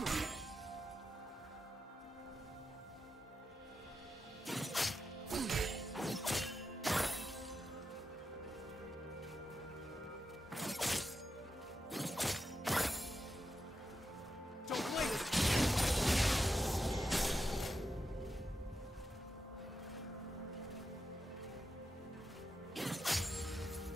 Shut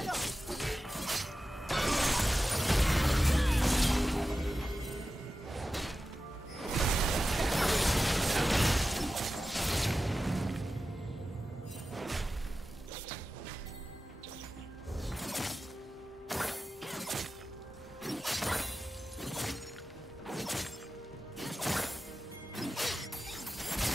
哎呀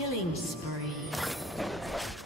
Killing spree.